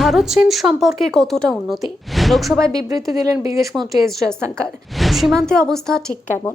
ভারত চীন সম্পর্কে কতটা উন্নতি? লোকসভায় বিবৃতি দিলেন বিদেশমন্ত্রী এস জয়শঙ্কর। সীমান্তে অবস্থা ঠিক কেমন?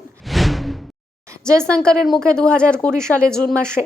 জয়শঙ্করের মুখে দু হাজার কুড়ি সালে জুন মাসে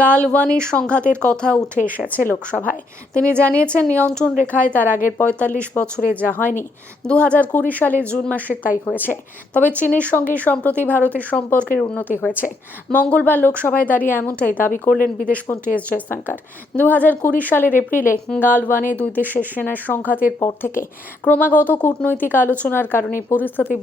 গালওয়ানি সংঘাতের কথা উঠে এসেছে লোকসভায়। তিনি জানিয়েছেন, নিয়ন্ত্রণ রেখায় তার আগের পঁয়তাল্লিশ বছরে যা হয়নি দু হাজার কুড়ি সালে জুন মাসে তাই হয়েছে। তবে চীনের সঙ্গে সম্প্রতি ভারতের সম্পর্কের উন্নতি হয়েছে। মঙ্গলবার লোকসভায় দাঁড়িয়ে এমনটাই দাবি করলেন বিদেশমন্ত্রী এস জয়শঙ্কর। দু হাজার কুড়ি সালের এপ্রিলে গালওয়ানে দুই দেশের সেনার সংঘাতের পর থেকে ক্রমাগত কূটনৈতিক আলোচনার কারণে পরিস্থিতি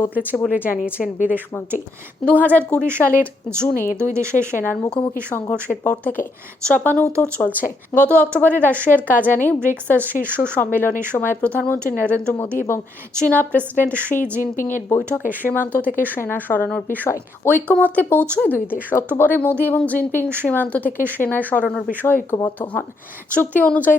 বদলেছে বলে জানিয়েছেন বিদেশমন্ত্রী। দু হাজার কুড়ি সালের জুনে দুই দেশের সেনার মুখোমুখি সংঘর্ষের পর থেকে চাপানো উত্তর চলছে। গত অক্টোবরে রাশিয়ার কাজানে ব্রিক্স শীর্ষ সম্মেলনের সময় প্রধানমন্ত্রী নরেন্দ্র মোদী এবং চীনা প্রেসিডেন্ট শি জিনপিং এর বৈঠকে সীমান্ত থেকে সেনা সরানোর বিষয় ঐক্যমত্যে পৌঁছয় দুই দেশ। অক্টোবরে মোদী এবং জিনপিং সীমান্ত থেকে সেনা সরানোর বিষয়ে ঐক্যমত্য হন। চুক্তি অনুযায়ী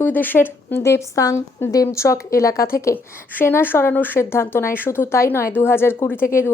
দুই দেশের দেবসাং ডেমচক এলাকা থেকে সেনা সরানোর সিদ্ধান্ত নেয়। শুধু তাই নয় দু কুড়ি থেকে দু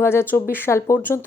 সাল পর্যন্ত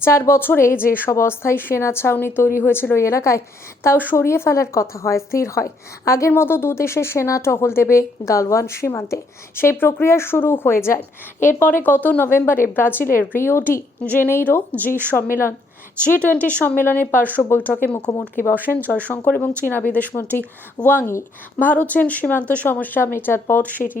চার বছরে যেসব অস্থায়ী সেনা ছাউনি তৈরি হয়েছিল এলাকায়, তাও সরিয়ে ফেলার কথা হয়, স্থির হয়। আগের মতো দু দেশের সেনা টহল দেবে গালওয়ান সীমান্তে। সেই প্রক্রিয়া শুরু হয়ে যায়। এরপরে গত নভেম্বরে ব্রাজিলের রিও ডি জেনেইরো জি সম্মেলন জি টোয়েন্টি সম্মেলনের পার্শ্ব বৈঠকে মুখ্যমন্ত্রী বসেন জয়শঙ্কর এবং চীনা বিদেশমন্ত্রী ওয়াং ই। ভারত, চীন সীমান্ত সমস্যা মেটার পর সেটি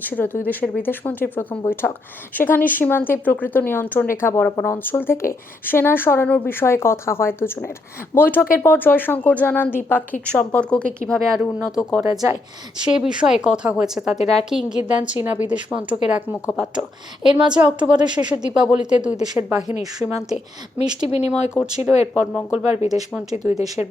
ছিল দুই দেশের বিদেশমন্ত্রীর প্রথম বৈঠক। সেখানে সীমান্তে প্রকৃত নিয়ন্ত্রণ রেখা বরাবর অঞ্চল থেকে সেনা সরানোর বিষয়ে কথা হয় দুজনের। বৈঠকের পর জয়শঙ্কর জানান, দ্বিপাক্ষিক সম্পর্ককে কীভাবে আরও উন্নত করা যায় সে বিষয়ে কথা হয়েছে তাদের। একই ইঙ্গিত দেন চীনা বিদেশ মন্ত্রকের এক মুখপাত্র। এর মাঝে অক্টোবরের শেষের দীপাবলিতে দুই দেশের বাহিনীর সীমান্তে মিষ্টি বিনিময় করছিল এরপর মঙ্গলবার বিদেশমন্ত্রী দুই দেশের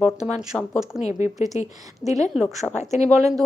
বর্তমান সম্পর্ক নিয়ে বিবৃতি দিলেন লোকসভায়। তিনি বলেন দু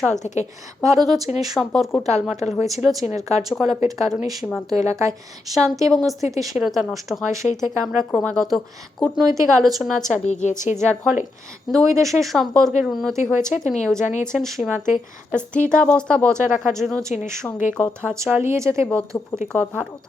সাল থেকে ভারত ও চীনের সম্পর্ক টালমাটাল হয়েছিল। চীনের কার্যকলাপের কারণে সীমান্ত এলাকায় শান্তি এবং স্থিতিশীলতা নষ্ট হয়। সেই থেকে আমরা ক্রমাগত কূটনৈতিক আলোচনা চালিয়ে গিয়েছি, যার ফলে দুই দেশের সম্পর্কের উন্নতি হয়েছে। তিনি এও জানিয়েছেন, সীমান্তে স্থিতাবস্থা বজায় রাখার জন্য চীনের সঙ্গে কথা চালিয়ে যেতে বদ্ধপরিকর ভারত।